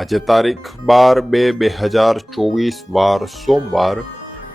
આજે તારીખ બાર બે બે હજાર ચોવીસ, વાર સોમવાર,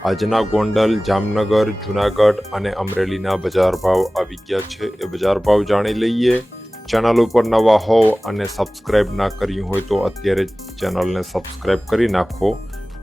આજના ગોંડલ, જામનગર, જુનાગઢ અને અમરેલીના બજાર ભાવ આવી ગયા છે. એ બજાર ભાવ જાણી લઈએ. ચેનલ ઉપર નવા હો અને સબસ્ક્રાઇબ ના કર્યું હોય તો અત્યારે ચેનલને સબસ્ક્રાઇબ કરી નાખો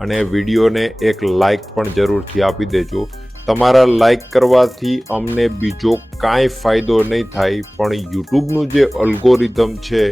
અને વિડીયોને એક લાઇક પણ જરૂરથી આપી દેજો. તમારા લાઇક કરવાથી અમને બીજો કાંઈ ફાયદો નહીં થાય, પણ યુટ્યુબનું જે અલ્ગોરિધમ છે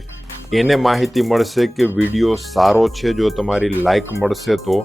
એને માહિતી મળશે કે વીડિયો સારો છે, જો તમારી લાઇક મળશે તો.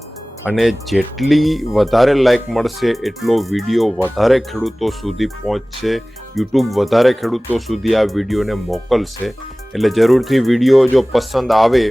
અને જેટલી વધારે લાઇક મળશે, એટલો વીડિયો વધારે ખેડૂતો સુધી પહોંચશે. યુટ્યુબ વધારે ખેડૂતો સુધી આ વિડીયોને મોકલશે. એટલે જરૂરથી વીડિયો જો પસંદ આવે,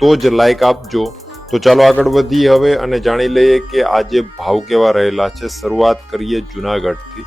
તો જ લાઈક આપજો. તો ચાલો આગળ વધીએ હવે અને જાણી લઈએ કે આજે ભાવ કેવા રહેલા છે, શરૂઆત કરીએ જુનાગઢથી.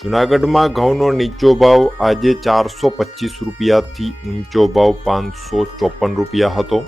જુનાગઢમાં ઘઉંનો નીચો ભાવ આજે ચારસો પચીસ રૂપિયાથી ઊંચો ભાવ પાંચસો ચોપન રૂપિયા હતો.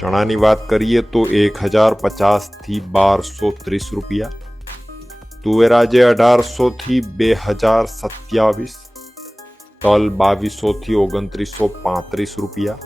ચણાની વાત કરીએ તો એક હજાર પચાસથી બારસો ત્રીસ રૂપિયા. તુવેર આજે અઢારસોથી બે હજાર સત્યાવીસ. તલ બાવીસોથી ઓગણત્રીસો પાંત્રીસ રૂપિયા.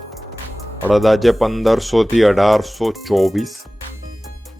અડદ આજે પંદરસોથી અઢારસો ચોવીસ.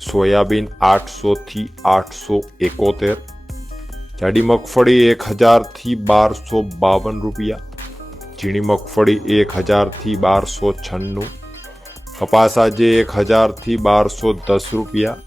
સોયાબીન આઠસોથી આઠસો એકોતેર. જાડી મગફળી એક હજારથી બારસો બાવન રૂપિયા. ઝીણી મગફળી એક હજારથી બારસો છન્નું. કપાસ આજે એક હજારથી બારસો દસ રૂપિયા.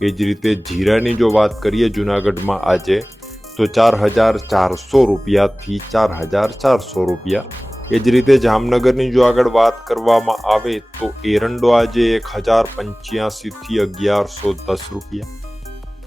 એ જ રીતે જીરાની જો વાત કરીએ જુનાગઢમાં આજે, તો ચાર હજાર ચારસો રૂપિયાથી ચાર હજાર ચારસો રૂપિયા. એ જ રીતે જામનગરની જો આગળ વાત કરવામાં આવે, તો એરંડો આજે એક હજાર પંચ્યાસીથી અગિયારસો દસ રૂપિયા.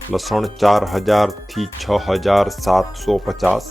લસણ ચાર હજારથી છ હજાર સાતસો પચાસ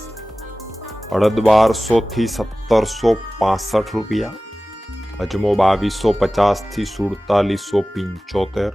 અડદ બારસોથી સત્તરસો પાસઠ રૂપિયા અજમો બાવીસો પચાસથી સુડતાલીસો પંચોતેર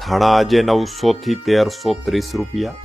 થાણા આજે નવસોથી તેરસો ત્રીસ રૂપિયા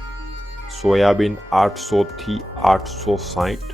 સોયાબીન આઠસોથી આઠસો સાઠ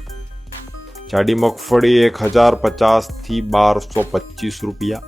જાડી મગફળી એક હજાર પચાસથી બારસો પચીસ રૂપિયા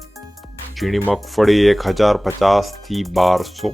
ઝીણી મગફળી એક હજાર પચાસથી બારસો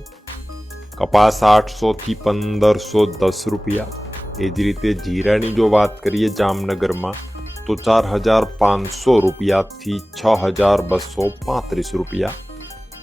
કપાસ આઠસોથી પંદરસો દસ રૂપિયા. એ જ રીતે જીરાની જો વાત કરીએ જામનગરમાં, તો ચાર હજાર પાંચસો રૂપિયાથી છ હજાર બસો પાંત્રીસ રૂપિયા.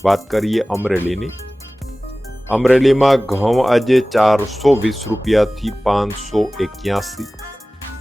વાત કરીએ અમરેલીની. અમરેલીમાં ઘઉં આજે ચારસો વીસ રૂપિયાથી પાંચસો એક્યાસી.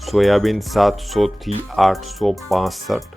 સોયાબીન સાતસોથી આઠસો પાસઠ.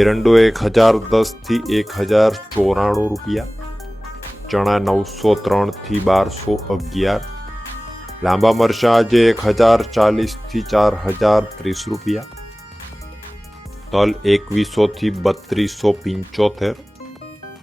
એરંડો એક હજાર દસથી એક હજાર ચોરાણું રૂપિયા. ચણા નવસો ત્રણથી બારસો અગિયાર. લાંબા મરચાં આજે એક હજાર ચાલીસથી ચાર હજાર ત્રીસ રૂપિયા. તલ એકવીસોથી બત્રીસો પંચોતેર.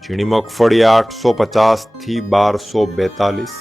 ઝીણી મગફળી આઠસો પચાસથી બારસો બેતાલીસ.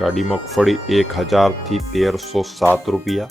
જાડી મગફળી એક હજારથી તેરસો સાત રૂપિયા.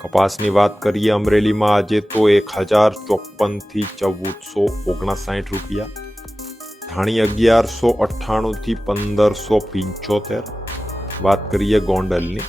કપાસની વાત કરીએ, અમરેલીમાં આજે તો એક હજાર ચોપ્પનથી ચૌદસો ઓગણસાઠ રૂપિયા. ધાણી અગિયારસો અઠ્ઠાણુંથી પંદરસો પંચોતેર. વાત કરીએ ગોંડલની.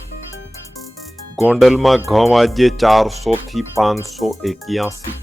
ગોંડલમાં ઘઉં આજે ચારસોથી પાંચસો એક્યાસી,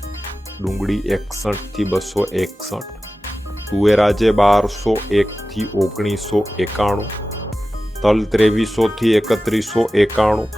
ડુંગળી એકસઠથી બસો એકસઠ, તુવેર આજે બારસો એકથી ઓગણીસો એકાણું, તલ ત્રેવીસોથી એકત્રીસો એકાણું,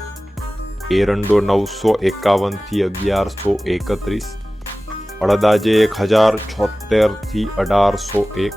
એરંડો નવસો એકાવનથી અગિયારસો એકત્રીસ અડદાજે એક હજાર છોતેરથી અઢારસો એક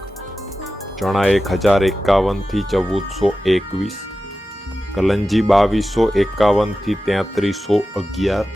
ચણા એક હજાર એકાવનથી ચૌદસો એકવીસ, કલંજી બાવીસો એકાવનથી તેત્રીસો અગિયાર,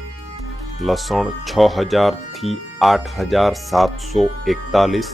લસણ છ હજારથી આઠ હજાર સાતસો એકતાલીસ,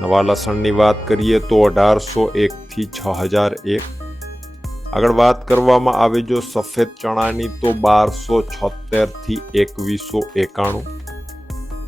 નવા લસણની વાત કરીએ તો અઢારસો એકથી છ હજાર એક. આગળ વાત કરવામાં આવે જો સફેદ ચણાની તો બારસો છોતેરથી એકવીસો એકાણું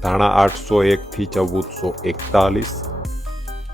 ધાણા આઠસો એકથી ચૌદસો એકતાલીસ,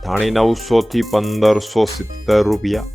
ધાણી નવસોથી પંદરસો સિત્તેર રૂપિયા,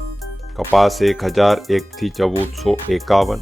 કપાસ એક હજાર એકથી ચૌદસો એકાવન,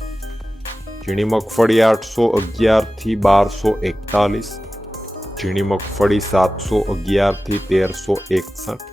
ઝીણી મગફળી આઠસો અગિયારથી બારસો એકતાલીસ, ઝીણી મગફળી સાતસો અગિયારથી તેરસો એકસઠ,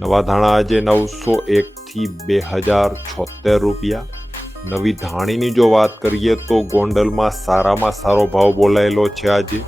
નવા ધાણા આજે નવસો એકથી બે હજાર છોતેર રૂપિયા નવી ધાણીની જો વાત કરીએ તો ગોંડલમાં સારામાં સારો ભાવ બોલાયેલો છે આજે.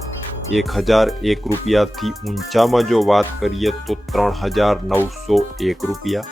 એક હજાર એક રૂપિયાથી ઊંચામાં જો વાત કરીએ તો ત્રણ હજાર નવસો એક રૂપિયા.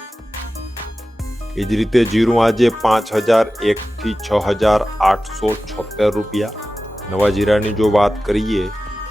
એ જ રીતે જીરું આજે પાંચ હજાર એકથી છ હજાર આઠસો છોતેર રૂપિયા. નવા જીરાની જો વાત કરીએ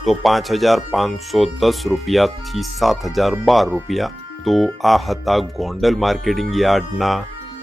તો પાંચ હજાર પાંચસો દસ રૂપિયાથી સાત હજાર બાર રૂપિયા. તો આ હતા ગોંડલ માર્કેટિંગ યાર્ડના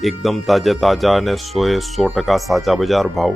એકદમ તાજા તાજા અને સોએ સો ટકા સાચા બજાર ભાવ.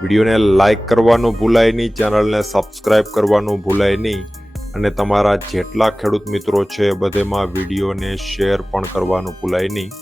વિડીયોને લાઇક કરવાનું ભૂલાય નહીં, ચેનલને સબસ્ક્રાઇબ કરવાનું ભૂલાય નહીં. અને તમારા જેટલા ખેડૂત મિત્રો છે બધેમાં વિડીયોને શેર પણ કરવાનું ભૂલાય નહીં.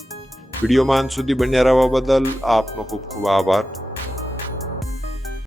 વિડીયોમાં અંત સુધી બન્યા રહેવા બદલ આપનો ખૂબ ખૂબ આભાર.